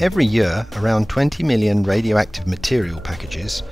Every year, around 20 million radioactive material packages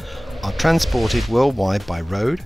are transported worldwide by road,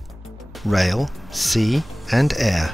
rail, sea and air.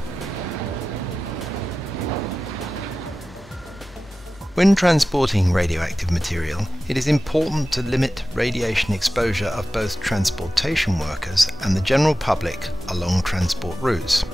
When transporting radioactive material, it is important to limit radiation exposure of both transportation workers and the general public along transport routes.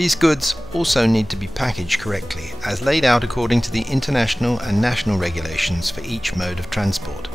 These goods also need to be packaged correctly, as laid out according to the international and national regulations for each mode of transport,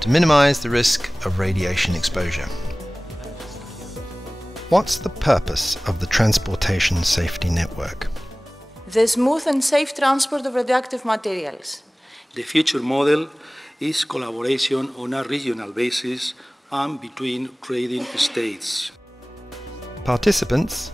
to minimize the risk of radiation exposure. What's the purpose of the Transportation Safety Network? the smooth and safe transport of radioactive materials. The future model is collaboration on a regional basis and between trading states. Participants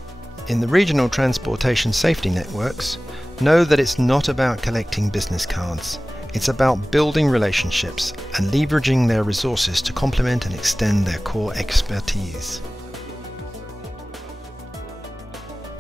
in the regional transportation safety networks know that it's not about collecting business cards. It's about building relationships and leveraging their resources to complement and extend their core expertise.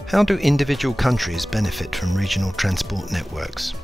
How do individual countries benefit from regional transport networks?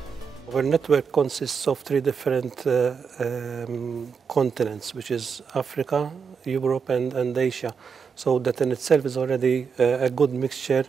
Our network consists of three different uh, um, continents, which is Africa, Europe and, and, Asia. So that in itself is already uh, a good mixture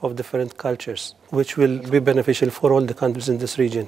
of different cultures, which will be beneficial for all the countries in this region.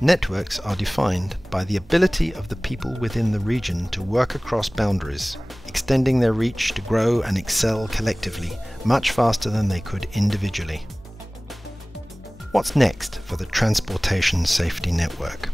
Networks are defined by the ability of the people within the region to work across boundaries, extending their reach to grow and excel collectively much faster than they could individually. What's next for the Transportation Safety Network?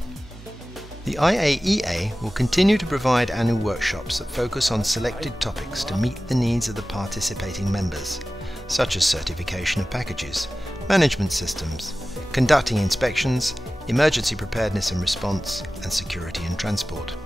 The IAEA will continue to provide annual workshops that focus on selected topics to meet the needs of the participating members, such as certification of packages, management systems, conducting inspections, emergency preparedness and response, and security in transport.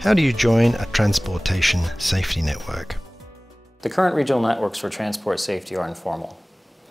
How do you join a transportation safety network? The current regional networks for transport safety are informal.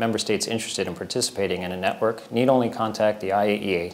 Member states interested in participating in a network need only contact the IAEA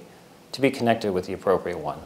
to be connected with the appropriate one.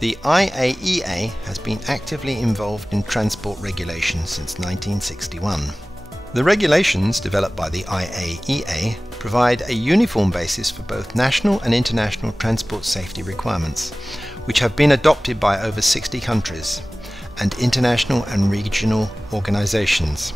The IAEA has been actively involved in transport regulation since 1961. The regulations developed by the IAEA provide a uniform basis for both national and international transport safety requirements, which have been adopted by over 60 countries and international and regional organizations.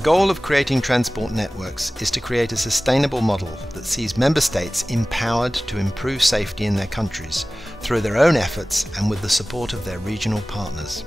The goal of creating transport networks is to create a sustainable model that sees member states empowered to improve safety in their countries through their own efforts and with the support of their regional partners.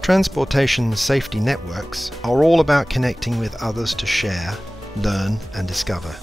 Transportation safety networks are all about connecting with others to share, learn and discover,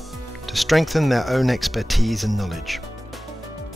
to strengthen their own expertise and knowledge.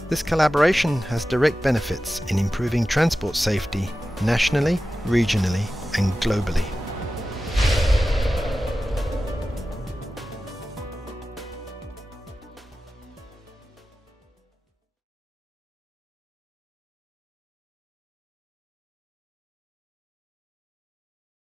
This collaboration has direct benefits in improving transport safety nationally, regionally and globally.